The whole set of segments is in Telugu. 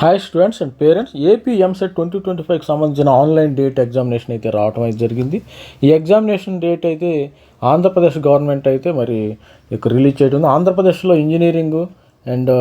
Hi students and parents AP EAMCET twenty twenty ఫైవ్కి సంబంధించిన ఆన్లైన్ డేట్ ఎగ్జామినేషన్ అయితే రావడం అయితే జరిగింది. ఈ ఎగ్జామినేషన్ డేట్ అయితే ఆంధ్రప్రదేశ్ గవర్నమెంట్ అయితే మరి ఇక్కడ రిలీజ్ చేయడం ఆంధ్రప్రదేశ్లో engineering and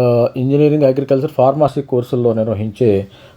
engineering agriculture pharmacy కోర్సుల్లో నిర్వహించే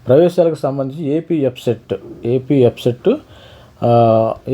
ప్రవేశాలకు సంబంధించి AP EAPCET AP EAPCET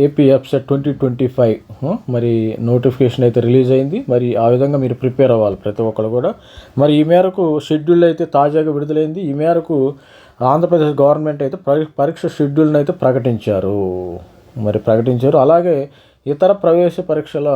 AP EAPCET twenty twenty five మరి నోటిఫికేషన్ అయితే రిలీజ్ అయింది. మరి ఆ విధంగా మీరు ప్రిపేర్ అవ్వాలి ప్రతి ఒక్కరు కూడా. మరి ఈ మేరకు షెడ్యూల్ అయితే తాజాగా విడుదలైంది. ఈ మేరకు ఆంధ్రప్రదేశ్ గవర్నమెంట్ అయితే పరీక్ష షెడ్యూల్ని అయితే ప్రకటించారు. మరి ప్రకటించారు. అలాగే ఇతర ప్రవేశ పరీక్షల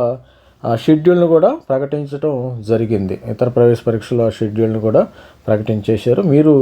షెడ్యూల్ను కూడా ప్రకటించడం జరిగింది. ఇతర ప్రవేశ పరీక్షల షెడ్యూల్ను కూడా ప్రకటించేశారు. మీరు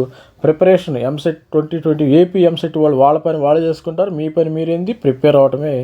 preparation EAMCET twenty twenty AP EAMCET వాళ్ళు వాళ్ళ పని వాళ్ళు చేసుకుంటారు మీ పని మీరేంది? ప్రిపేర్ అవడమే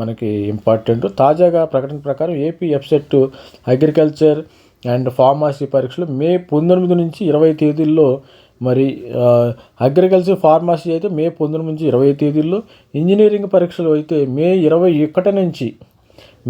మనకి ఇంపార్టెంట్. తాజాగా ప్రకటన ప్రకారం AP EAMCET agriculture and pharmacy పరీక్షలు మే పంతొమ్మిది నుంచి ఇరవై తేదీల్లో మరి అగ్రికల్చర్ ఫార్మసీ అయితే మే పంతొమ్మిది నుంచి ఇరవై తేదీల్లో ఇంజనీరింగ్ పరీక్షలు అయితే మే ఇరవై ఒకటి నుంచి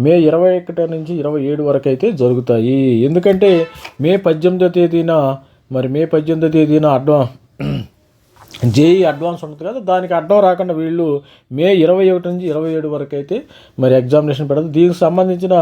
మే ఇరవై ఒకటి నుంచి ఇరవై ఏడు వరకు అయితే జరుగుతాయి. ఎందుకంటే మే పద్దెనిమిదో తేదీన మరి మే పద్దెనిమిదో తేదీన అడ్వా జేఈ అడ్వాన్స్ ఉంటుంది కదా దానికి అడ్డం రాకుండా వీళ్ళు మే ఇరవై ఒకటి నుంచి ఇరవై ఏడు వరకు అయితే మరి ఎగ్జామినేషన్ పెడతారు. దీనికి సంబంధించిన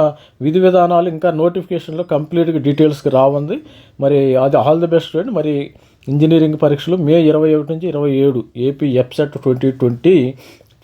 విధి విధానాలు ఇంకా నోటిఫికేషన్లో కంప్లీట్గా డీటెయిల్స్కి రావుంది. మరి అది ఆల్ ది బెస్ట్ ఫ్రెండ్. మరి ఇంజనీరింగ్ పరీక్షలు మే ఇరవై ఒకటి నుంచి ఇరవై ఏడు AP EAPCET twenty twenty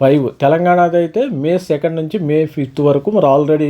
five. తెలంగాణది అయితే మే సెకండ్ నుంచి మే ఫిఫ్త్ వరకు మరి ఆల్రెడీ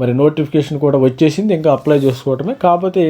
మరి నోటిఫికేషన్ కూడా వచ్చేసింది ఇంకా అప్లై చేసుకోవటమే. కాకపోతే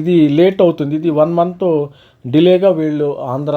ఇది లేట్ అవుతుంది. ఇది వన్ మంత్ డిలేగా వీళ్ళు ఆంధ్ర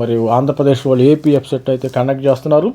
మరియు ఆంధ్రప్రదేశ్ వాళ్ళు ఏపీ వెబ్సైట్ అయితే కండక్ట్ చేస్తున్నారు.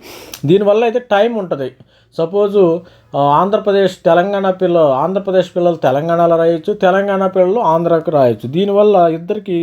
దీనివల్ల అయితే టైం ఉంటుంది. సపోజు ఆంధ్రప్రదేశ్ తెలంగాణ పిల్లలు ఆంధ్రప్రదేశ్ పిల్లలు తెలంగాణలో రాయొచ్చు తెలంగాణ పిల్లలు ఆంధ్రకు రాయొచ్చు. దీనివల్ల ఇద్దరికి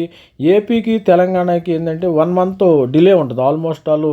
ఏపీకి తెలంగాణకి ఏంటంటే వన్ మంత్ డిలే ఉంటుంది. Almost all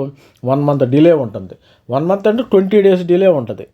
one month delay ఉంటుంది. వన్ మంత్ అంటే ట్వంటీ డేస్ డిలే ఉంటుంది.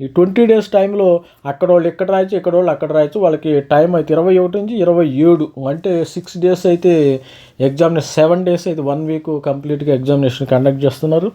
ఈ ట్వంటీ డేస్ టైంలో అక్కడ వాళ్ళు ఇక్కడ రాయొచ్చు ఇక్కడ వాళ్ళు అక్కడ రాయొచ్చు. వాళ్ళకి టైం అయితే ఇరవై ఒకటి నుంచి ఇరవై ఏడు. అంటే సిక్స్ డేస్ అయితే ఎగ్జామినేషన్ సెవెన్ డేస్ అయితే వన్ వీక్ కంప్లీట్గా ఎగ్జామినేషన్ కండక్ట్ చేస్తున్నారు.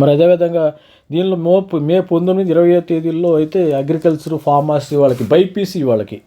మరి అదేవిధంగా దీనిలో మో మే పంతొమ్మిది ఇరవై తేదీల్లో అయితే అగ్రికల్చర్ ఫార్మసీ వాళ్ళకి బైపీసీ వాళ్ళకి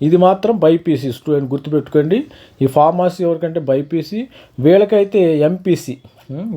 ఇది మాత్రం బైపీసీ స్టూడెంట్ గుర్తుపెట్టుకోండి. ఈ ఫార్మసీ ఎవరికంటే బైపీసీ వీళ్ళకైతే ఎంపీసీ.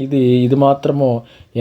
ఇది ఇది మాత్రము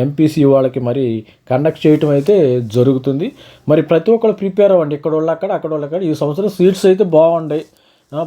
ఎంపీసీ వాళ్ళకి మరి కండక్ట్ చేయటం అయితే జరుగుతుంది. మరి ప్రతి ఒక్కరు ప్రిపేర్ అవ్వండి. ఇక్కడ వాళ్ళు అక్కడ అక్కడ వాళ్ళు అక్కడ. ఈ సంవత్సరం సీట్స్ అయితే బాగుండే.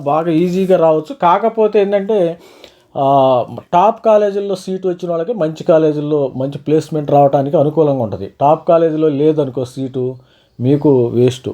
బాగా ఈజీగా రావచ్చు. కాకపోతే ఏంటంటే టాప్ కాలేజీల్లో సీట్ వచ్చిన వాళ్ళకి మంచి కాలేజీల్లో మంచి ప్లేస్మెంట్ రావడానికి అనుకూలంగా ఉంటుంది. టాప్ కాలేజీలో లేదనుకో సీటు మీకు వేస్ట్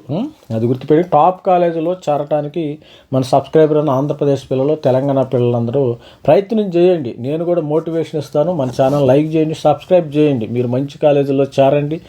అది గుర్తుపెట్టి టాప్ కాలేజీలో చేరటానికి మన సబ్స్క్రైబర్ అయిన ఆంధ్రప్రదేశ్ పిల్లలు తెలంగాణ పిల్లలందరూ ప్రయత్నం చేయండి. నేను కూడా మోటివేషన్ ఇస్తాను. మన ఛానల్ లైక్ చేయండి సబ్స్క్రైబ్ చేయండి. మీరు మంచి కాలేజీలో చేరండి.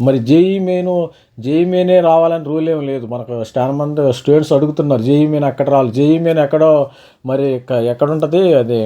మరి జేఈ మెయిన్ జేఈ మెయినే రావాలని రూల్ ఏం లేదు. మనకు చాలా మంది స్టూడెంట్స్ అడుగుతున్నారు జేఈ మెయిన్ ఎక్కడ రావాలి? జేఈ మెయిన్ ఎక్కడో మరి ఎక్కడ ఉంటుంది అది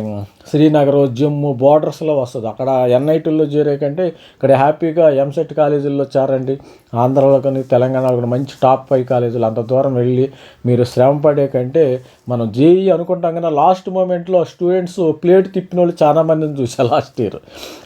శ్రీనగర్ జమ్మూ బార్డర్స్లో వస్తుంది. అక్కడ ఎన్ఐటీల్లో చేరే కంటే ఇక్కడ హ్యాపీగా ఎంసెట్ కాలేజీల్లో చేరండి. ఆంధ్రాలో కానీ తెలంగాణలో కానీ మంచి టాప్ ఫైవ్ కాలేజీలు అంత దూరం వెళ్ళి మీరు శ్రమ పడే కంటే మనం జేఈ అనుకుంటాం కానీ లాస్ట్ మూమెంట్లో స్టూడెంట్స్ ప్లేట్ తిప్పిన వాళ్ళు చాలామందిని చూసా లాస్ట్ ఇయర్.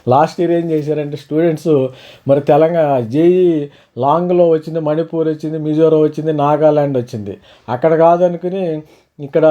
లాస్ట్ ఇయర్ ఏం చేశారంటే స్టూడెంట్స్ మరి తెలంగాణ జేఈ లాంగ్లో వచ్చింది మణిపూర్ వచ్చింది మిజోరం వచ్చింది నాగాల్యాండ్ వచ్చింది. అక్కడ కాదనుకుని ఇక్కడ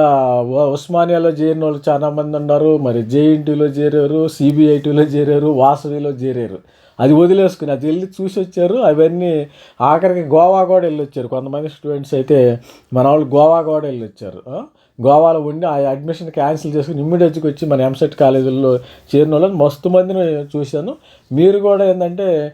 ఉస్మానియాలో చేరిన వాళ్ళు చాలా మంది ఉన్నారు. మరి జేఎన్టీలో చేరారు సిబిఐటీలో చేరారు వాసవిలో చేరారు. అది వదిలేసుకుని అది వెళ్ళి చూసి వచ్చారు. అవన్నీ ఆఖరికి గోవా కూడా వెళ్ళి వచ్చారు. కొంతమంది స్టూడెంట్స్ అయితే మన వాళ్ళు గోవా కూడా వెళ్ళి వచ్చారు. గోవాలో ఉండి ఆ అడ్మిషన్ క్యాన్సిల్ చేసుకుని ఇమ్మీడియట్గా వచ్చి మన ఎంసెట్ కాలేజీల్లో చేరిన వాళ్ళని మస్తు మందిని చూశాను. మీరు కూడా ఏంటంటే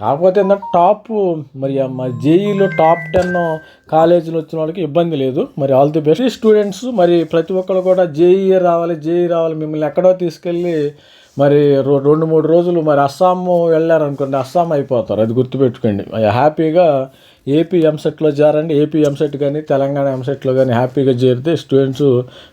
కాకపోతే ఏంటంటే టాప్ మరి మరి జేఈలో టాప్ టెన్ కాలేజీలు వచ్చిన వాళ్ళకి ఇబ్బంది లేదు. మరి ఆల్ ది బెస్ట్. స్టూడెంట్స్ మరి ప్రతి ఒక్కరు కూడా జేఈ రావాలి జేఈ రావాలి మిమ్మల్ని ఎక్కడో తీసుకెళ్ళి మరి రో- రెండు మూడు రోజులు మరి అస్సాం వెళ్ళారనుకోండి అస్సాం అయిపోతారు. అది గుర్తుపెట్టుకోండి. హ్యాపీగా ఏపీ ఎంసెట్లో చేరండి ఏపీ ఎంసెట్ కానీ తెలంగాణ ఎంసెట్లో కానీ హ్యాపీగా చేరితే స్టూడెంట్స్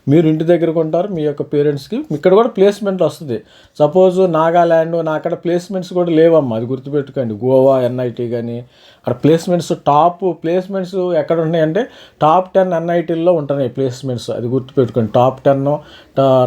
మీరు ఇంటి దగ్గరకు ఉంటారు మీ యొక్క పేరెంట్స్కి. ఇక్కడ కూడా ప్లేస్మెంట్ వస్తుంది. సపోజ్ నాగాల్యాండ్ నా అక్కడ ప్లేస్మెంట్స్ కూడా లేవమ్మా అది గుర్తుపెట్టుకోండి. గోవా ఎన్ఐటి కానీ అక్కడ ప్లేస్మెంట్స్ టాప్ ప్లేస్మెంట్స్ ఎక్కడ ఉన్నాయంటే టాప్ టెన్ ఎన్ఐటీల్లో ఉంటున్నాయి ప్లేస్మెంట్స్ అది గుర్తుపెట్టుకోండి. టాప్ టెన్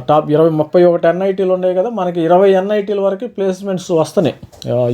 టాప్ ఇరవై ముప్పై ఒకటి ఎన్ఐటీలు ఉన్నాయి కదా మనకి ఇరవై ఎన్ఐటీల వరకు ప్లేస్మెంట్స్ వస్తున్నాయి.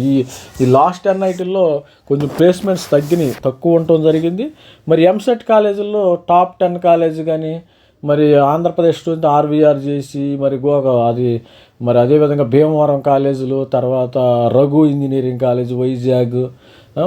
ఈ ఈ లాస్ట్ ఎన్ఐటీల్లో కొంచెం ప్లేస్మెంట్స్ తగ్గినాయి. తక్కువ ఉండటం జరిగింది. మరి ఎంసెట్ కాలేజీల్లో టాప్ టెన్ కాలేజ్ కానీ మరి ఆంధ్రప్రదేశ్ నుంచి ఆర్వీఆర్ చేసి మరి గోగా అది మరి అదేవిధంగా భీమవరం కాలేజీలు తర్వాత రఘు ఇంజనీరింగ్ కాలేజ్ వైజాగ్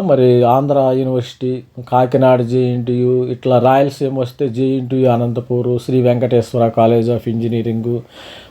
మరి ఆంధ్ర యూనివర్సిటీ కాకినాడ జేఎన్టీయు ఇట్లా రాయలసీమ వస్తే JNTU Anantapur Sri Venkateswara college of engineering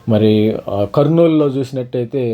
మరి కర్నూలులో చూసినట్టయితే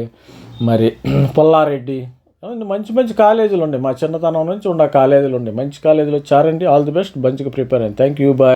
మరి పుల్లారెడ్డి మంచి మంచి కాలేజీలు ఉన్నాయి. మా చిన్నతనం నుంచి ఉన్న కాలేజీలు ఉన్నాయి. మంచి కాలేజీలు వచ్చారండి. All the best. మంచిగా ప్రిపేర్ అయ్యింది థ్యాంక్ యూ బాయ్